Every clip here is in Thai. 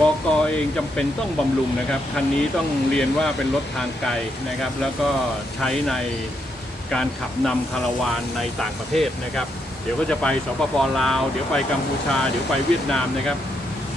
บกเองจำเป็นต้องบำรุงนะครับ คันนี้ต้องเรียนว่าเป็นรถทางไกลนะครับ แล้วก็ใช้ในการขับนำคาราวานในต่างประเทศนะครับ เดี๋ยวก็จะไปสปปลาว เดี๋ยวไปกัมพูชา เดี๋ยวไปเวียดนามนะครับ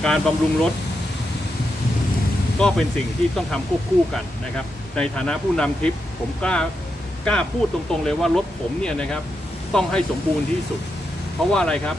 การบำรุงรถ ก็เป็นสิ่งที่ต้องทำควบคู่กันนะครับ ในฐานะผู้นำทริปผมกล้ากล้าพูดตรงๆเลยว่ารถผมเนี่ยนะครับ ต้องให้สมบูรณ์ที่สุด เพราะว่าอะไรครับ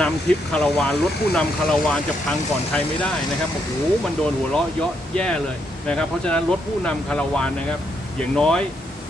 นำทิปคาราวานรถผู้นำคาราวานจะพังก่อนใครไม่ได้นะครับโอ้โหมันโดนหัวเราะเยาะแย่เลยนะครับ เพราะฉะนั้นรถผู้นำคาราวานนะครับ อย่างน้อย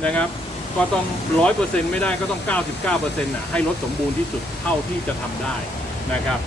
นะครับ ก็ต้องร้อยเปอร์เซ็นต์ไม่ได้ก็ต้อง 99เปอร์เซ็นต์่ะให้รถสมบูรณ์ที่สุดเท่าที่จะทำได้นะครับ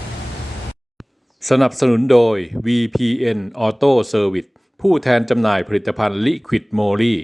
สนับสนุนโดย VPN Auto Service ผู้แทนจำหน่ายผลิตภัณฑ์ Liquid Moly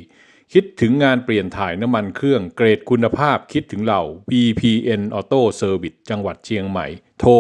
คิดถึงงานเปลี่ยนถ่ายน้ำมันเครื่องเกรดคุณภาพคิดถึงเรา VPN Auto Service จังหวัดเชียงใหม่ โทร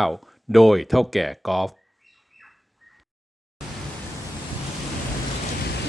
0953529269 โดยเท่าแก่กอล์ฟ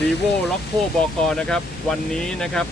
รีโวล็อกโคบอกนะครับ วันนี้นะครับ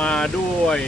มาด้วย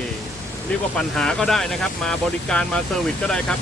เรียกว่าปัญหาก็ได้นะครับ มาบริการมาเซอร์วิสก็ได้ครับ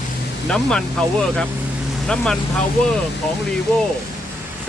น้ำมันพาวเวอร์ครับ น้ำมันพาวเวอร์ของรีโว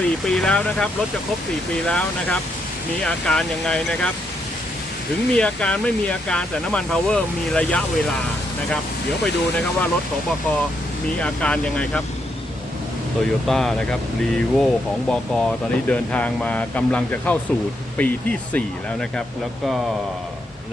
4 ปีแล้วนะครับ รถจะครบ 4 ปีแล้วนะครับ มีอาการยังไงนะครับ ถึงมีอาการไม่มีอาการแต่น้ำมันพาวเวอร์มีระยะเวลานะครับ เดี๋ยวไปดูนะครับว่ารถของบกมีอาการยังไงครับโตโยต้านะครับรีโวของบกตอนนี้เดินทางมากำลังจะเข้าสู่ปีทีสี่4 แล้วนะครับ แล้วก็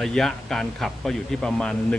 ระยะการขับก็อยู่ที่ประมาณ 1 2 0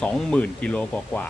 0 0 0กิโลกว่า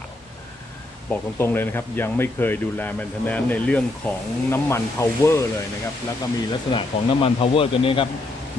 บอกตรงๆเลยนะครับ ยังไม่เคยดูแลแมนเทนแนนในเรื่องของน้ำมันพาวเวอร์เลยนะครับ แล้วก็มีลักษณะของน้ำมันพาวเวอร์ตัวนี้ครับ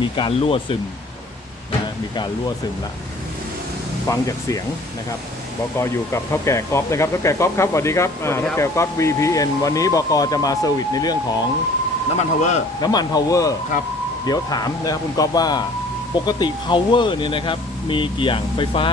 มีการรั่วซึมนะฮะมีการรั่วซึมละฟังจากเสียงนะครับบกอยู่กับเท่าแก่ก๊อฟนะครับเท่าแก่ก๊อฟครับสวัสดีครับอ่าสวัสดีครับเท่าแก่ก๊อฟ VPN วันนี้บกจะมาเซอร์วิสในเรื่องของน้ำมันพาวเวอร์น้ำมัน power ครับเดี๋ยวถามนะครับคุณก๊อฟว่าปกติ power เนี่ยนะครับมีกี่อย่างไฟฟ้า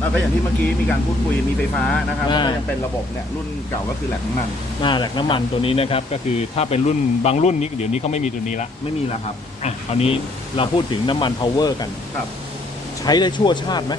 แล้วก็อย่างที่เมื่อกี้มีการพูดคุยมีไฟฟ้านะครับอ่า แล้วก็ยังเป็นระบบเนี่ยรุ่นเก่าก็คือแหลกน้ำมันหน้าแหลกน้ำมันตัวนี้นะครับ ก็คือถ้าเป็นรุ่นบางรุ่นนี้เดี๋ยวนี้เขาไม่มีตัวนี้ละไม่มีแล้วครับอะคราวนี้เราพูดถึงน้ำมัน power กัน ครับใช้ได้ชั่วชาติไหม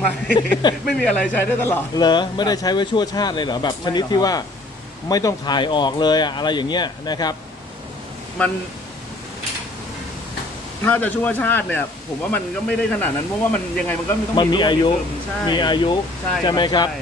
ไม่ ไม่มีอะไรใช้ได้ตลอด เหรอไม่ได้ใช้ไว้ชั่วชาติเลยเหรอแบบชนิดไม่หรอกที่ว่าไม่ต้องถ่ายออกเลยอะอะไรอย่างเงี้ยนะครับ มัน ถ้าจะชั่วชาติเนี่ยผมว่ามันก็ไม่ได้ขนาดนั้นเพราะว่ามันยังไงมันก็ต้องมันมีอายุซึใช่ มีอายุใช่ไหมครับ ใช่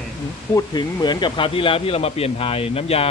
พูดถึงเหมือนกับคราวที่แล้วที่เรามาเปลี่ยนถ่ายน้ำยา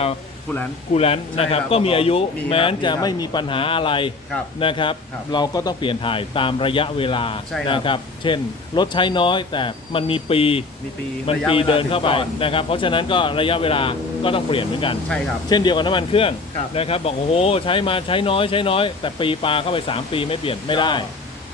คูลแลนคูลแลนต์นะครับใช่ครับก็มีอายุมีครับแม้นจะมีครับไม่มีปัญหาอะไรครับนะครับ ครับเราก็ต้องเปลี่ยนถ่ายตามระยะเวลาใช่ครับ นะครับ เช่นรถใช้น้อยแต่มันมีปีมีปีมันระยะปีวลเดินเข้าไปถึงก่อนนะครับ เพราะฉะนั้นก็ระยะเวลาก็ต้องเปลี่ยนเหมือนกัน ใช่ครับ เช่นเดียวกับน้ำมันเครื่องครับนะครับบอกโอ้โหใช้มาใช้น้อยใช้น้อย แต่ปีปลาเข้าไป 3 ปีไม่เปลี่ยนไม่ได้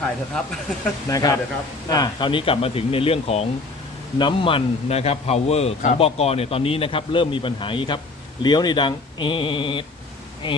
ถ่ายเถอะครับนะครับ ถ่ายเถอะครับ อะคราวนี้กลับมาถึงในเรื่องของน้ำมันนะครับ power ขครัองบบกเนี่ยตอนนี้นะครับเริ่มมีปัญหาอย่างนี้ครับ เลี้ยวในดังเอดเอ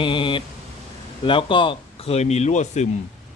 ดแล้วก็เคยมีรั่วซึม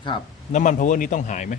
ครับ น้ำมัน power นี้ต้องหายไหม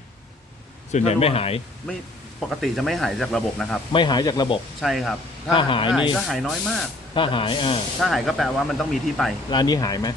ส่วนใหญ่ไม่หาย ไม่ปกติจะไม่หายจากระบบนะครับ ไม่หายจากระบบ ใช่ครับ ถ้าหายนี่ ก็หายน้อยมาก ถ้าหายอ่าถ้าหายก็แปลว่ามันต้องมีที่ไป ร้านนี้หายไหม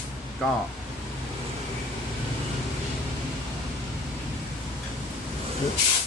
ก็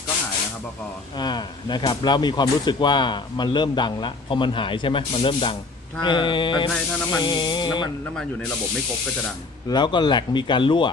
ก็หายนะครับบกอ่านะครับ แล้วมีความรู้สึกว่ามันเริ่มดังละ พอมันหายใช่ไหมมันเริ่มดัง ถ้าเอ๊ะถ้าถ้าน้ำมันเอ๊ะน้ำมันน้ำมันอยู่ในระบบไม่ครบก็จะดัง แล้วก็แหลกมีการรั่ว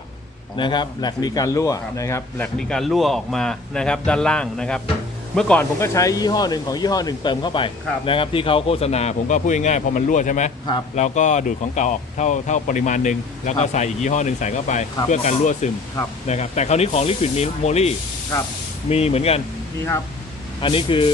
อ๋อนะครับแหลกมีการรั่วครับนะครับแหลกมีการรั่วออกมานะครับ ด้านล่างนะครับ เมื่อก่อนผมก็ใช้ยี่ห้อหนึ่งของยี่ห้อหนึ่งเติมเข้าไปครับนะครับที่เขาโฆษณาผมก็พูดง่ายๆพอมันรั่วใช่ไหมครับเราก็ดูดของเก่าออกเท่าเท่าปริมาณหนึ่งแล้วก็ครับใส่อีกยี่ห้อหนึ่งใส่เข้าไปครับเพื่อการรั่วซึมครับนะครับแต่คราวนี้ของ Liquid Moly ครับมีเหมือนกันนี่ครับ อันนี้คือ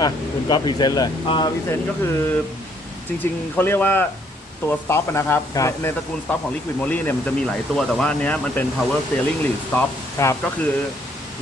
อะคุณก๊อฟพรีเซนต์เลย อ่าวิเซนก็คือจริงๆ เขาเรียกว่าตัวสต็อปนะครับ ครับในในตระกูลสต็อปของ Liquid Moly เนี่ยมันจะมีหลายตัวแต่ว่าอันเนี้ยมันเป็น power steering lead stop ครับก็คือ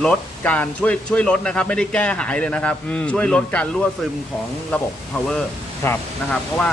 ลดการช่วยช่วยลดนะครับ ไม่ได้แก้หายเลยนะครับ อืม ช่วยลดการรั่วซึมของระบบ power ครับ นะครับ เพราะว่า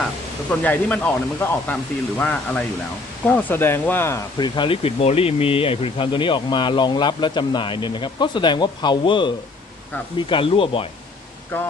ส่วนใหญ่ที่มันออกเนี่ยมันก็ออกตามซีนหรือว่าอะไรอยู่แล้ว ก็แสดงว่าผลิตภัณฑ์ Liquid Moly มีไอผลิตภัณฑ์ตัวนี้ออกมารองรับและจำหน่ายเนี่ยนะครับ ก็แสดงว่า power ครับ มีการรั่วบ่อย ก็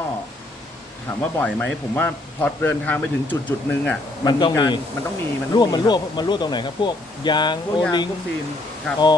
ถถามว่าบ่อยไหมผมว่าพอเดินทางไปถึงจุดจุดๆหนึ่งอะมันต้องมีการมันต้องมีมันต้องรั่วมันครั่วบมันรั่วตรงไหนครับ พวกยางพวโอกยางลิงพวกซีนครับอ๋อ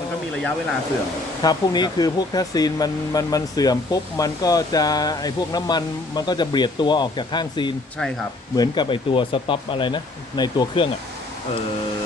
มันก็มีระยะเวลาเสื่อมครับพวกนี้ครับคือพวกถ้าซีนมันมันมันเสื่อมปุ๊บมันก็จะไอพวกน้ำมันมันก็จะเบียดตัวออกจากข้างซีนใช่ครับ เหมือนกับไอตัวสต็อปอะไรนะในตัวเครื่องอะเอ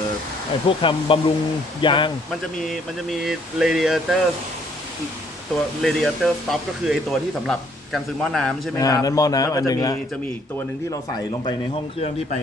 อไอพวกทำบำรุงยาง มันจะมีมันจะมี radiator ตัว radiator stop ก็คือไอตัวที่สำหรับ การซื้อหม้อน้ำใช่ไหมครับอ่านั่นหม้อน้ำแล้วก็จะอันหนึ่มีงละ จะมีอีกตัวหนึ่งที่เราใส่ลงไปในห้องเครื่องที่ไป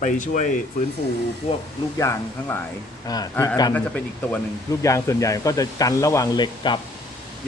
ไปช่วยฟื้นฟูพวกลูกยางทั้งหลายอ่าอ่าที่อันกันั้นนก็จะเป็นอีกตัวหนึ่งลูกยางส่วนใหญ่ก็จะกันระหว่างเหล็กกับ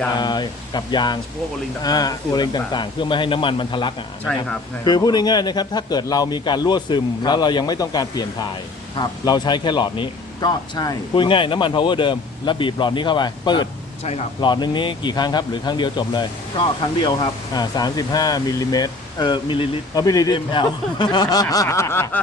ยางอ่ากับยางพวกโอลิงต่างอ่าๆตัวเร่งต่างๆ เพื่อไม่ให้น้ำมันมันทะลักอะใช่นะครับใช่รับ คือพูดง่ายๆนะครับถ้าเกิดเรามีการรั่วซึม ครับ แล้วเรายังไม่ต้องการเปลี่ยนถ่าย ครับ เราใช้แค่หลอดนี้ ก็ใช่ พูดง่ายๆน้ำมัน power เดิม แล้วบีบหลอดนี้เข้าไปเปิด ใช่ครับ หลอดหนึ่งนี้กี่ครั้งครับ หรือครั้งเดียวจบเลยก็ครั้งเดียวครับ อ่า35มิลลิเมตรเออมิลลิลิตร เอามิลลิลิตร ml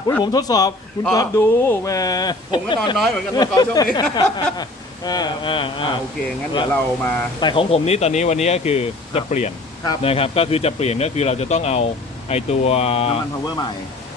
อุ๊ยผมทดสอบคุณก๊อฟอ๋อดูแหมผมก็นอนน้อยเหมือนกันตอนช่วงนี้อ่าอ่าอ่าอ่าโอเค งั้นเดี๋ยวเรามา แต่ของผมนี้ตอนนี้วันนี้ก็คือครัจะบเปลี่ยนครับ นะครับ ก็คือจะเปลี่ยนก็คือเราจะต้องเอาไอตัวน้ำมันพาวเวอร์ใหม่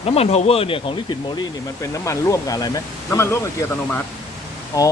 น้ำมัน power เนี่ยของ liquid moly เนี่ยมันเป็นน้ำมันร่วมกับอะไรไหมน้ำมันร่วมกับเกียร์อัตโนมัติ อ๋อ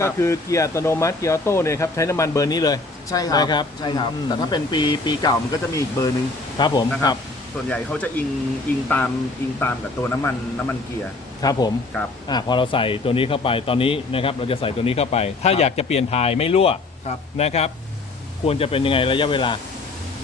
ครัก็บ คือเกียร์อัตโนมัติเกียร์ออโต้เนี่ยครับใช้น้ำมันเบอร์นี้เลย ใช่ครับนะครับใช่ครับ อืม แต่ถ้าเป็นปีปีเก่ามันก็จะมีอีกเบอร์หนึ่งครับผมนะครับ ส่วนใหญ่เขาจะอิงอิงตามอิงตามกับตัวน้ำมันน้ำมันเกียร์ครับผมครับ อ่าพอเราใส่ตัวนี้เข้าไปตอนนี้นะครับเราจะใส่ตัวนี้เข้าไป ถ้าครับ อยากจะเปลี่ยนถ่ายไม่รั่วครับ นะครับ ควรจะเป็นยังไงระยะเวลา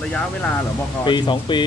ระยะเวลาเหรอบอกปี 2 ปี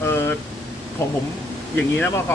เออของผมอย่างนี้นะบอก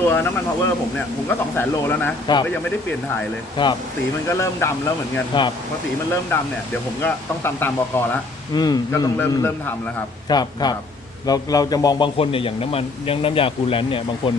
ตัวน้ำมันพาวเวอร์ผมเนี่ย ผมก็สองแสนโลแล้วนะผมก็ยังไม่ได้เปลี่ยนถ่ายเลย ครับ สีมันก็เริ่มดำแล้วเหมือนกันครับ พอสีมันเริ่มดำเนี่ย เดี๋ยวผมก็ต้องตามตามบกแล้ว อืมก็ต้องเริ่มเริ่มทำแล้วครับ ครับครับครับเราเราจะมองบางคนเนี่ยอย่างน้ำมันอยังน้ำยาคูลแลนต์เนี่ยบางคน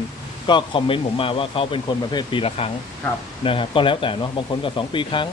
ก็คอมเมนต์ผมมาว่าเขาเป็นคนประเภทปีละครั้งครับ นะครับ ก็แล้วแต่เนาะบางคนก็สองปีครั้ง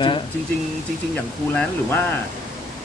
นะ จริงจริงๆจริง ๆ อย่างคูลแลนด์หรือว่า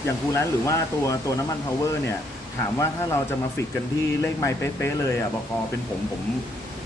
อย่างคูลแลนด์หรือว่าตัวตัวน้ำมันพาวเวอร์เนี่ยถามว่าถ้าเราจะมาฟิกกันที่เลขไมล์เป๊ะๆเลยอะบกเป็นผมผม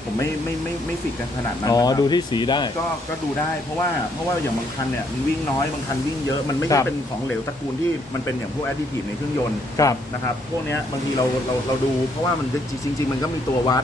ผมไม่ไม่ไม่ไม่ฟิกกันขนาดนั้นอ๋อ นะครับดูที่สีได้ ก็ก็ดูได้เพราะว่าเพราะว่าอย่างบางคันเนี่ยมันวิ่งน้อยบางคันวิ่งเยอะมันไม่คใช่รับเป็นของเหลวตระกูลที่มันเป็นอย่างพวกแอดดิทีฟในเครื่องยนต์ ครับ นะครับพวกเนี้ยบางทีเราเราเราดู เพราะว่ามันจริงจริง ๆ มันก็มีตัววัด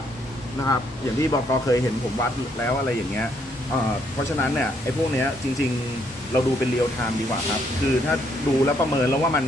นะครับอย่างที่บอกเคยเห็นผมวัดแล้วอะไรอย่างเงี้ยเอ่อเพราะฉะนั้นเนี่ยไอ้พวกเนี้ยจริง ๆ เราดูเป็นเรียลไทม์ดีกว่าครับ คือถ้าดูแล้วประเมินแล้วว่ามัน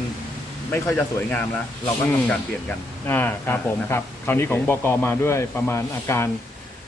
ไม่ค่อยจะสวยงามแล้ว เราก็อืม ทำการเปลี่ยนกัน อ่า ครับผมอ่าครับ คราวนี้ของบกมาด้วยประมาณอาการ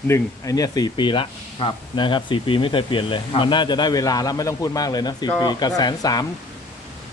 หนึ่งไอเนี้ยสี่ปีละครับ นะครับสี่ปีไม่เคยเปลี่ยนเลย ครับมันน่าจะได้เวลาแล้วไม่ต้องพูดมากเลยนะสี่ก็ปีกับก็ แสนสาม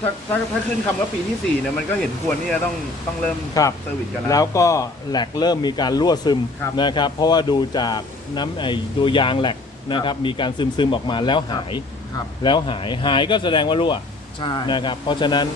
ถ้าถ้าถ้าขึ้นคำว่าปีที่สี่เนี่ยมันก็เห็นควรที่จะต้องต้องเริ่มครับ เซอร์วิสกันแล้แล้ว วก็แหลกเริ่มมีการรั่วซึมครับนะครับ เพราะว่าดูจากน้ำไอตัวยางแหลกนะครับมีการซึมซึมๆออกมาแล้วหาย ครับ แล้วหายหายก็แสดงว่ารั่วใช่ นะครับ เพราะฉะนั้น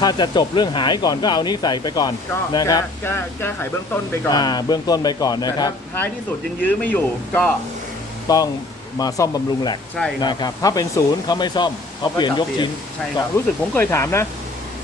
ถ้าจะจบเรื่องหายก่อนก็เอานี้ใส่ไปก่อนก็นะคแก้รับแก้แก้ไขเบื้องต้นไปก่อนอ่าเบื้องต้นไปก่อนแต่นะครัถ้าบ ท้ายที่สุดยังยื้อไม่อยู่ก็ ต้องมาซ่อมบำรุงแหลกใช่ครับนะครับ ถ้าเป็นศูนย์เขาไม่ซ่อมเขาเปลี่ยนยกชิ้นใช่ครับ รู้สึกผมเคยถามนะ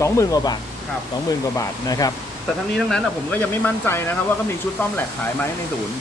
สองหมื่นกว่าบาทครับ สองหมื่นกว่าบาทนะครับ แต่ทั้งนี้ทั้งนั้นอะผมก็ยังไม่มั่นใจนะครับ ว่าก็มีชุดซ่อมแหลกขายไหมในศูนย์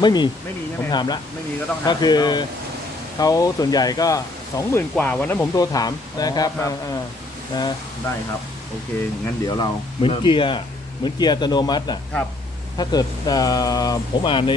ไม่มี ไม่มีใช่ไหมผมถามละ ไม่มีก็ต้องหา ก็คือข้างนเขาส่วนใหญ่ก็สองหมื่นกว่าวันนั้นผมโทรถามอ๋อนะครับครับอ่าๆนะอกได้ครับ โอเค งั้นเดี๋ยวเราเหมือนริ่เกียร์เหมือนเกียร์อัตโนมัติอะ ครับ ถ้าเกิดเอ่อผมอ่านใน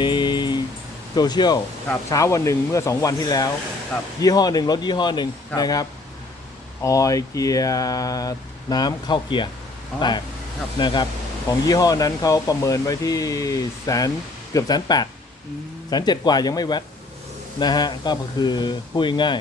โซเชียลครับเช้าวันหนึ่งเมื่อสองวันที่แล้ว ครับ ยี่ห้อหนึ่งรถยี่ห้อหนึ่งครับ นะครับ ออยเกียร์น้ำเข้าเกียร์อ๋อแตกครับ นะครับ ของยี่ห้อนั้นเขาประเมินไว้ที่แสนเกือบแสนแปดอืมแสนเจ็ดกว่ายังไม่แวดนะฮะ ก็คือพูดง่าย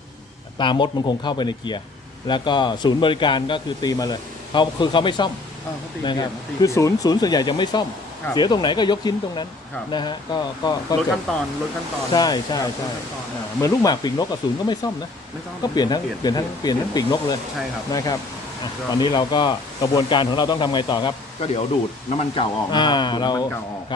ๆตามมดมันคงเข้าไปในเกียร์ แล้วก็ศูนย์บริการก็คือตีมาเลยเขาคือเขาไม่ซ่อมอ่าเขาตีนะเกีคยรับร์เขาตีคือเกียร์ศูนย์ศูนย์ส่วนใหญ่จะไม่ซ่อม ครับ เสียตรงไหนก็ยกชิ้นตรงนั้นครับนะฮะก็ก็ก็ลดจบขั้นตอนลดขั้นตอนใช่ใช่ครับใช่ลดขั้นตอนอ่าเหมือนลูกหมากปีกนกกับศูนย์ก็ไม่ซ่อมนะไม่ต้องก็เปลี่ยนทั้งเปลี่ยนทั้งเปลี่ยนทั้งปีกนกเลยใช่ครับ นะครับอะครับ ตอนนี้เราก็กระบวนการของเราต้องทำไงต่อครับ ก็เดี๋ยวดูดน้ำมันเก่าออกนะครับอ่าดูดเราน้ำมันเก่าออกค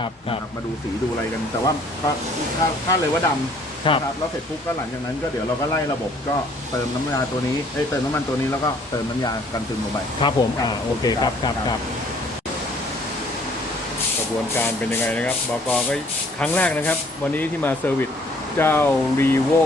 รับครับ นะครับมาดูสีดูอะไรกัน แต่ว่าก็คาดคาดเลยว่าดำ ครับนะครับแล้วเสร็จปุ๊บก็หลังจากนั้นก็เดี๋ยวเราก็ไล่ระบบก็เติมน้ำยาตัวนี้เอ้ยเติมน้ำมันตัวนี้แล้วก็เติมน้ำยากันซึมลงไป ครับผมอ่าโอเคครับครับคครัรับบกระบวนการเป็นยังไงนะครับบกก็ครั้งแรกนะครับ วันนี้ที่มาเซอร์วิสเจ้า r e v o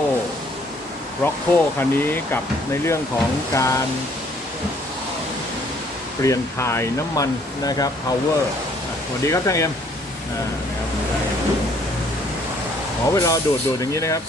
r o c c o คันนี้กับในเรื่องของการเปลี่ยนถ่ายน้ำมันนะครับ power อะสวัสดีครับช่างเอ็มอ่านะครับ อ๋อเวลาดูดดูดอย่างนี้นะครับ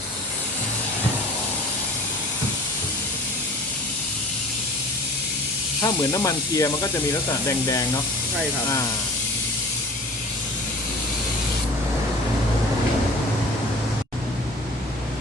ถ้าเหมือนน้ำมันเกียร์มันก็จะมีลักษณะแดงๆเนาะใช่ครับ อ่า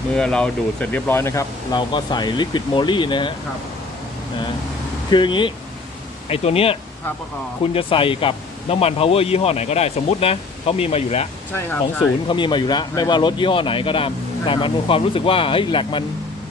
เมื่อเราดูดเสร็จเรียบร้อยนะครับ เราก็ใส่ลิควิดโมลี่นะฮะครับนะคืออย่างนี้ ไอตัวเนี้ย ครับปกคุณจะใส่กับ น้ำมันพาวเวอร์ยี่ห้อไหนก็ได้สมมตินะเขามีมาอยู่แล้ว ใช่ครับของใช่ศูนย์เขามีมาอยู่แล้วใช่ไม่ว่ารถยี่ห้อไหนก็ตาม ใช่แต่มันครับมีความรู้สึกว่าเฮ้ยแหลกมัน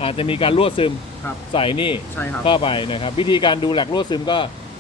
อาจจะมีการรั่วซึมครับใส่นี่ใช่ครับเข้าไปนะครับ วิธีการดูแหลกรั่วซึมก็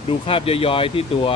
ดูคราบย้อยๆที่ตัว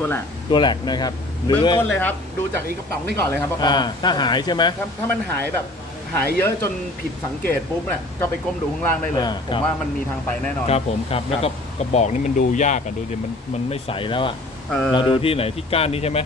ตัวแหละตัวแหลกนะครับ หรืเบื้อองต้นเลยครับ ดูจากอีกระป๋องนี่ก่อนเลยครับปกอ่าถ้าหายใช่ไหม ถ้าถ้ามันหายแบบหายเยอะจนผิดสังเกตปุ๊บเนี่ยก็ไปก้มดูข้างล่างได้เลย อ่าผครัมบว่ามันมีทางไปแน่นอน ครับผมครับ แล้วก็กระบอกนี่มันดูยากอะดูดิมันมันไม่ใสแล้วอะ เอ่อ เราดูที่ไหนที่ก้านนี้ใช่ไหม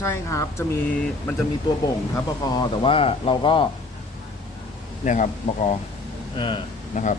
ใช่ครับ จะมีมันจะมีตัวบ่งครับปกแต่ว่าเราก็ เนี่ยครับปกอ่านะครับ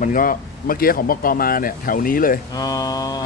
มันก็เมื่อกี้ของบกมาเนี่ย แถวนี้เลยอ๋อ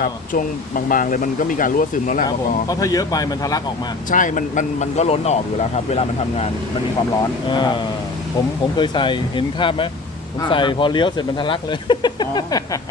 ครับ ช่วงบางๆเลยมันก็มีการรั่วซึมแล้วแหคละรับบผกมเพราะถ้าเยอะไปมันทะลักออกมาใช่มันมันมันก็ล้นออกอยู่แล้วครับ เวลามันทำงานมันมีความร้อนเอนะครับ อผมผมเคยใส่เห็นคราบไหมผมอ่าใส่ครับ พอเลี้ยวเสร็จมันทะลักเลย อ๋อ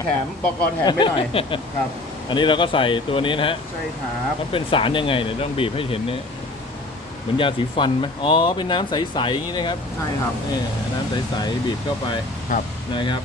แถมบกแถมไปหน่อยครับ อันนี้เราก็ใส่ตัวนี้นะฮะใช่ครับมันเป็นสารยังไงเดี๋ยวต้องบีบให้เห็นเนี่ยเหมือนยาสีฟันไหมอ๋อเป็นน้ำใสๆอย่างนี้นะครับใช่ครับนี่น้ำใสๆบีบเข้าไปครับนะครับ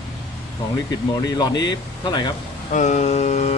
ของลิควิดโมลีหลอดนี้เท่าไหร่ครับ เออ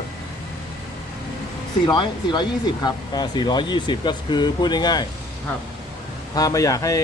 สี่ร้อยสี่ร้อยยี่สิบครับก็420 ก็คือพูดง่ายครับๆถ้าไม่อยากให้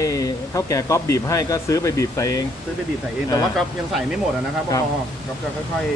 เท่าแก่ก๊อปบีบให้ก็ซื้อไปบีบใส่เอง ซื้อไปบีบใส่เอง แต่ว่าอ่าก็ยังใส่ไม่หมดอะนะครับครับก็ก็ค่อย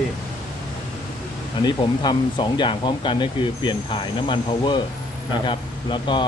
อันนี้ผมทำสองอย่างพร้อมกันก็คือเปลี่ยนถ่ายน้ำมันพาวเวอร์ครับ นะครับ แล้วก็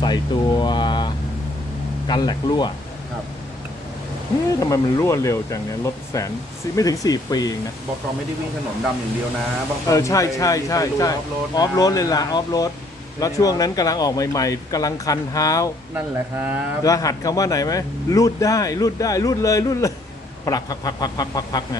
ใส่ตัวกันแหลกรั่วๆครับเอ๊ะทำไมมันรั่วเร็วจังเนี่ยรถแสนสี่ไม่ถึง 4 ปีเองนะ บกไม่ได้วิ่งถนนดำอย่างเดียวนะบกเออใช่ใช่ใช่ใช่ออฟโรดออฟโรดเลยล่ะออฟโรดแล้วช่วงนั้นกำลังออกใหม่ๆกำลังคันเท้า นั่นแหละครับรหัสคำว่าไหนไหมรูดได้รูดได้รูดเลยรูดเลยผลักพักพักพักพักพักพักไง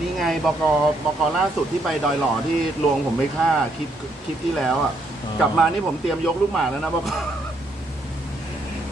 นี่ไงบกบกล่าสุดที่ไปดอยหล่อที่ลวงผมไปฆ่าคลิปคลิปที่แล้วอะกลับมานี่ผมเตรียมยกลูกหมากแล้วนะบก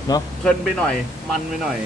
เนาะเพลินไปหน่อย มันไปหน่อย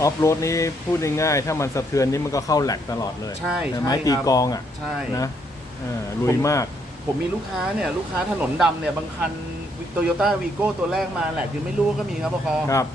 ออฟโรดนี่พูดง่ายๆถ้ามันสะเทือนนี่มันก็เข้าแหลกตลอดเลยใช่แต่ใช่ไม้ตีครับ กลองอะใช่ นะเออลุยมาก ผมมีลูกค้าเนี่ย ลูกค้าถนนดำเนี่ยบางคันโตโยต้าวีโก้ตัวแรกมาแหละคือไม่รู้ก็มีครับบกครับ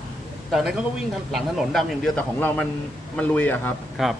แต่นั้นเขาก็วิ่งหลังถนนดำอย่างเดียวแต่ของเรามันมันลุยอะครับ ครับ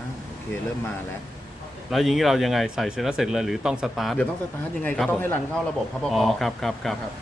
อะโอเคเริ่มมาแล้ว แล้วอย่างนี้เรายังไงใส่เสร็จแล้วเสร็จเลยหรือต้องสตาร์ท เดี๋ยวต้องสตาร์ทยังไงครัก็บต้อผมงให้รันเข้าระบบครับบกอ๋อครับครับครับครับ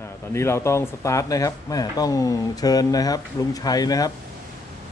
อ่าตอนนี้เราต้องสตาร์ทนะครับแม่ต้องเชิญนะครับลุงชัยนะครับ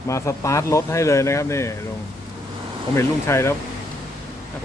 มาสตาร์ทรถให้เลยนะครับนี่ลุงผมเห็นลุงชัยแล้ว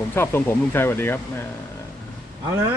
ผมชอบทรงผมลุงชัยสวัสดีครับแม่เอานะ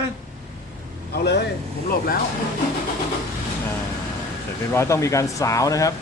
เอาเลย ผมหลบแล้ว อ่า เรียบร้อยต้องมีการสาวนะครับ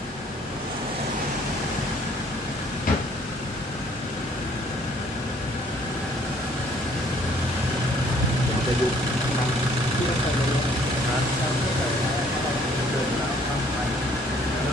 จะยุบ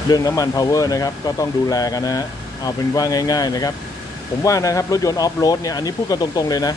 เรื่องน้ำมันพาวเวอร์นะครับ ก็ต้องดูแลกันนะฮะเอาเป็นว่าง่าย ๆนะครับ ผมว่านะครับรถยนต์ออฟโรดเนี่ยอันนี้พูดกันตรงๆเลยนะ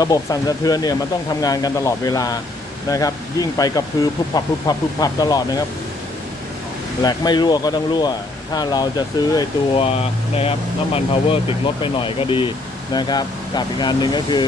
ระบบสั่นสะเทือนเนี่ยมันต้องทำงานกันตลอดเวลานะครับ ยิ่งไปกับพือพุบพับพุบพับพุบพับตลอดนะครับ แหลกไม่รั่วก็ต้องรั่ว ถ้าเราจะซื้อไอตัวนะครับน้ำมันพาวเวอร์ติดรถไปหน่อยก็ดีนะครับกับอีกงานหนึ่งก็คือ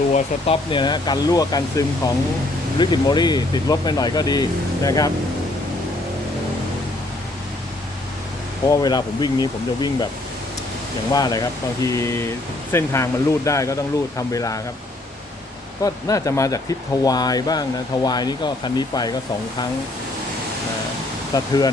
ตัวสต็อปเนี่ยนะกันรั่วกันซึมของลิคิดโมลี่ติดรถไปหน่อยก็ดีนะครับเพราะว่าเวลาผมวิ่งนี้ผมจะวิ่งแบบอย่างว่าเลยครับบางทีเส้นทางมันลูดได้ก็ต้องลูดทำเวลาครับ ก็น่าจะมาจากทิศทวายบ้างนะทวายนี้ก็คันนี้ไปก็สองครั้ง สะเทือน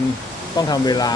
ต้องทำเวลา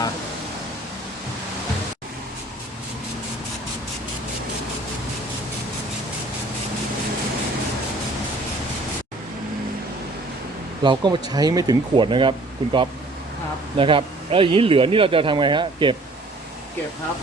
เราก็ใช้ไม่ถึงขวดนะครับ คุณก๊อฟครับนะครับแล้วอย่างนี้เหลือนี่เราจะทำไงฮะเก็บเก็บครับ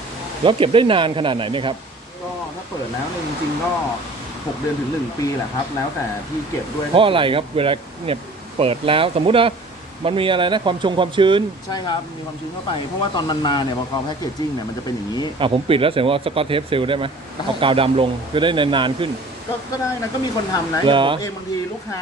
แล้วเก็บได้นานขนาดไหนเนี่ยครับ ก็ถ้าเปิดแล้วเนี่ยจริงๆก็6เดือนถึง1ปีแหละครับ แล้วแต่ที่เก็บด้วยเพราะอะไรครับเวลาเนี่ยเปิดแล้วสมมุตินะ มันมีอะไรนะความชงความชื้นใช่ครับมีความชื้นเข้าไป เพราะว่าตอนมันมาเนี่ยพอเขาแพ็กเกจจิ้งเนี่ยมันจะเป็นอย่างนี้ อะผมปิดแล้วเสียงว่าสกอตเทปซิลได้ไหมได้ เอากาวดำลงจะได้นานๆขึ้น ก็ก็ได้นะก็มีคนทำนะเหรอผมเองบางทีลูกค้า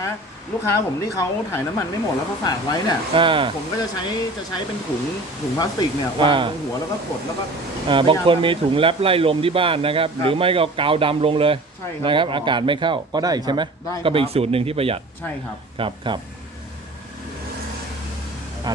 ลูกค้าผมที่เขาถ่ายน้ำมันไม่หมดแล้วเขาฝากไว้เนี่ยอ่า ผมก็จะใช้จะใช้เป็นถุงถุงพลาสติกเนี่ยวางอ่า ตรงหัวแล้วก็กดแล้วก็อ่าบางคนมีถุงแรปไล่ลมที่บ้านนะครับครับหรือไม่ก็เอากาวดำลงเลยใช่นะครับบอากาศไม่เข้าก็ได้อีกใช่ไหมได้ครับ ก็เป็นอีกสูตรหนึ่งที่ประหยัดใช่ครับ ครับครับอ่า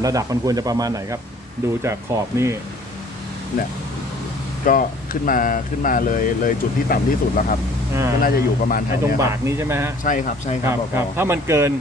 ระดับมันควรจะประมาณไหนครับ ดูจากขอบนี่เนี่ยก็ขึ้นมาขึ้นมาเลยเลยจุดที่ต่ำที่สุดแล้วครับอ่าก็น่าจะอยู่ประมาณแถไอ้วตรงเนี้ยบากนี้ใช่ไหมฮะใช่ครับใช่คครัรับบบอกครับถ้ามันเกิน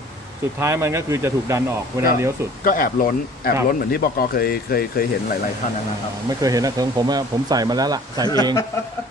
สุดท้ายมันก็คือจะถูกดันออกเวลาเลี้ยวสุด ก็แอบล้นแอบครับล้นเหมือนที่บกเคยเคยเคยเห็นหลายๆท่านนะครับ ไม่เคยเห็นนะของผมอะผมใส่มาแล้วล่ะ ใส่เอง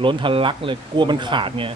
ล้นทะลักเลยกลัวมันขาดไง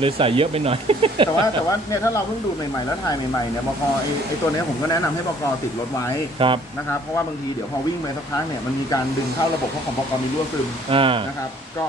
เลยใส่เยอะไปหน่อย แต่ว่าแต่ว่าเนี่ยถ้าเราเพิ่งดูใหม่ๆแล้วถ่ายใหม่ๆเนี่ยบกไอไอตัวเนี้ยผมก็แนะนำให้บกติดรถไว้ครับนะครับเพราะว่าบางทีเดี๋ยวพอวิ่งไปสักพักเนี่ยมันมีการดึงเข้าระบบเพราะของบกมีรั่วซึมอ่า นะครับ ก็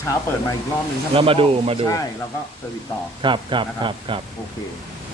เช้าเปิดมาอีกรอบหนึงถ้แล้วมาดูมาดู ใช่เราก็เซอร์วิสต่อครับครับนะคครัรับบครับโอเค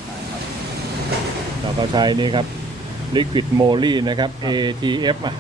ได้ครับ เราก็ใช้นี่ครับ liquid moly นะครับ ATF อะ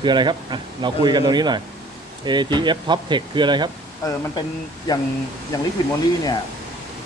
คืออะไรครับอะเราคุยกันตรงนี้หน่อย ATF Top Tech คืออะไรครับ เออมันเป็นอย่างอย่างลิควิดโมลี่เนี่ย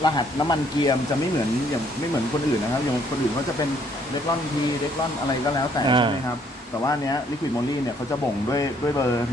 รหัสน้ำมันเกียร์มนจะไม่เหมือนอย่างไม่เหมือนคนอื่นนะครับ อย่างคนอื่นเขาจะเป็นเดกลอนทีเดกลอนอะไรก็แล้วแต่อ่าใช่ไหมครับ แต่ว่าเนี้ยลิควิดโมลี่เนี่ยเขาจะบ่งด้วยด้วยเบอร์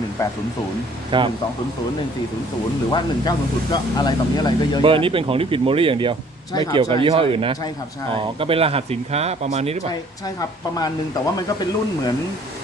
1800 ครับ 1200 1400 หรือว่า 1900 ก็อะไรต่อมีอะไรก็เยอะแยะ เบอร์นี้เป็นของ liquid moly อย่างเดียว ใช่ไม่ครับเกี่ยวกับใช่ยี่ห้อใช่อื่นนะ ใช่ครับใช่ อ๋อ ก็เป็นรหัสสินค้าประมาณนี้หรือเปล่า ใช่ใช่ครับประมาณนึงแต่ว่ามันก็เป็นรุ่นเหมือน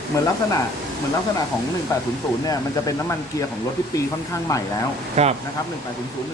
เหมือนลักษณะเหมือนลักษณะของ 1800 เนี่ยมันจะเป็นน้ำมันเกียร์ของรถที่ปีค่อนข้างใหม่แล้วครับ นะครับ 1800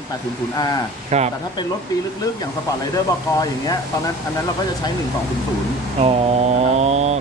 1800R ครับ แต่ถ้าเป็นรถปีลึกๆ อย่างสปอร์ตไรเดอร์บกอย่างเงี้ยตอนนั้นอันนั้นเราก็จะใช้ 1200 อ๋อ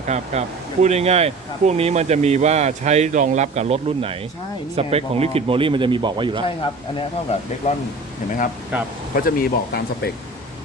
ครับครับ พูดง่ายครับ ๆ พวกนี้มันจะมีว่าใช้รองรับกับรถรุ่นไหน ใช่นี่ไสเปคของ liquid moly มันจะมีบอกไว้อยู่แล้ว ใช่ครับ อันเนี้ยเท่ากับเด็กลอนเห็นไหมครับครับ เขาจะมีบอกตามสเปค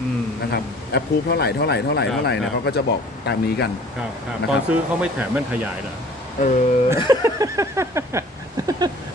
อืม นะครับแอปพูเท่าไหร่เท่าไหร่เท่าไหร่ครับเท่าไหร่เนี่ครัยบ เขาก็จะบอกตามนี้กัน ครับครับนะครับ ตอนซื้อเขาไม่แถมแว่นขยายเหรอ เออ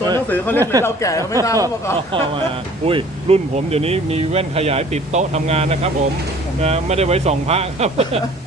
ตัวหนังสือเขาเรียกเลยเราแก่เราไม่ทราบว่าบกเอามาอุ้ยรุ่นผมเดี๋ยวนี้มีแว่นขยายติดโต๊ะทำงานนะครับผมนะไม่ได้ไว้ส่องพระครับ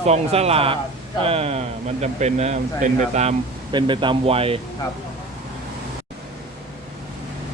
ส่องสลากครับอ่ามันจำเป็นนะมันใช่เป็นไปครับ ตามเป็นไปตามวัย ครับ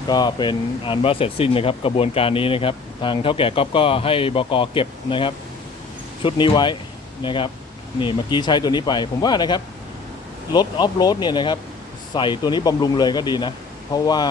ก็เป็นอันว่าเสร็จสิ้นนะครับ กระบวนการนี้นะครับ ทางเท่าแก่ก๊อฟก็ให้บกเก็บนะครับ ชุดนี้ไว้นะครับนี่เมื่อกี้ใช้ตัวนี้ไป ผมว่านะครับรถออฟโรดเนี่ยนะครับ ใส่ตัวนี้บำรุงเลยก็ดีนะ เพราะว่า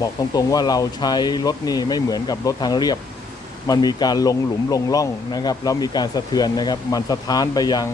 บอกตรงๆว่าเราใช้รถนี่ไม่เหมือนกับรถทางเรียบ มันมีการลงหลุมลงร่องนะครับ แล้วมีการสะเทือนนะครับ มันสะท้านไปยัง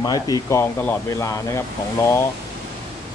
ไม้ตีกองตลอดเวลานะครับ ของล้อ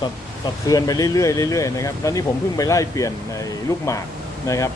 สะสะเทือนไปเรื่อยๆเรื่อยๆนะครับแล้วนี่ผมเพิ่งไปไล่เปลี่ยนในลูกหมากนะครับ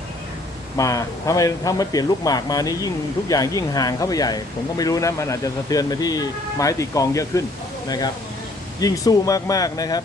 มาถ้าไม่ถ้าไม่เปลี่ยนลูกหมากมานี่ยิ่งทุกอย่างยิ่งห่างเข้าไปใหญ่ ผมก็ไม่รู้นะมันอาจจะสะเทือนไปที่ไม้ตีกองเยอะขึ้นนะครับ ยิ่งสู้มากๆนะครับ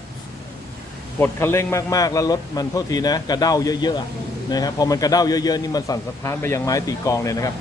กดคันเร่งมากๆ แล้วรถมันโทษทีนะ กระเด้าเยอะๆนะครับพอมันกระเด้าเยอะๆนี่มันสั่นสะท้านไปยังไม้ตีกองเลยนะครับ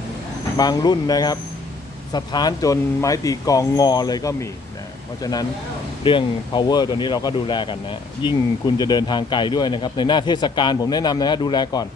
บางรุ่นนะครับสถานจนไม้ตีกองงอเลยก็มีนะเพราะฉะนั้นเรื่อง power ตัวนี้เราก็ดูแลกันนะ ยิ่งคุณจะเดินทางไกลด้วยนะครับ ในหน้าเทศกาลผมแนะนำนะฮะดูแลก่อน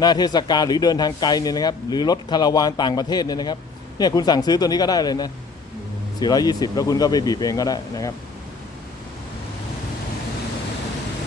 หน้าเทศกาลหรือเดินทางไกลเนี่ยนะครับ หรือรถคาราวานต่างประเทศเนี่ยนะครับเนี่ยคุณสั่งซื้อตัวนี้ก็ได้เลยนะ 420 แล้วคุณก็ไปบีบเองก็ได้นะครับ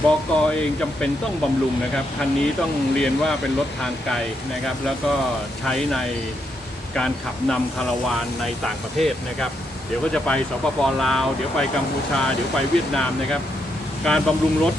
บกเองจำเป็นต้องบำรุงนะครับคันนี้ต้องเรียนว่าเป็นรถทางไกลนะครับ แล้วก็ใช้ในการขับนำคาราวานในต่างประเทศนะครับ เดี๋ยวก็จะไปสปปลาว เดี๋ยวไปกัมพูชา เดี๋ยวไปเวียดนามนะครับ การบำรุงรถ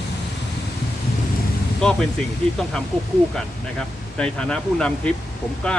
ก็เป็นสิ่งที่ต้องทำควบคู่กันนะครับ ในฐานะผู้นำทริปผมกล้า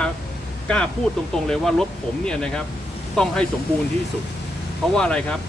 กล้าพูดตรงๆเลยว่ารถผมเนี่ยนะครับ ต้องให้สมบูรณ์ที่สุด เพราะว่าอะไรครับ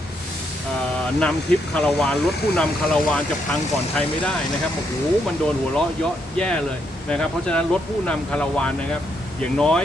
นำทริปคาราวานรถผู้นำคาราวานจะพังก่อนใครไม่ได้นะครับโอ้โหมันโดนหัวเราะเยาะแย่เลยนะครับ เพราะฉะนั้นรถผู้นำคาราวานนะครับ อย่างน้อย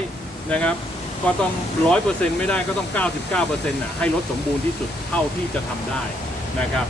นะครับ ก็ต้องร้อยเปอร์เซ็นต์ไม่ได้ก็ต้อง 99เปอร์เซ็นต์่ะให้รถสมบูรณ์ที่สุดเท่าที่จะทำได้นะครับ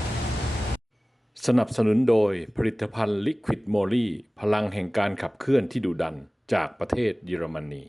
สนับสนุนโดยผลิตภัณฑ์ลิควิดโมลี่พลังแห่งการขับเคลื่อนที่ดุดันจากประเทศเยอรมนี